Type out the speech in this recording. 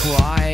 cry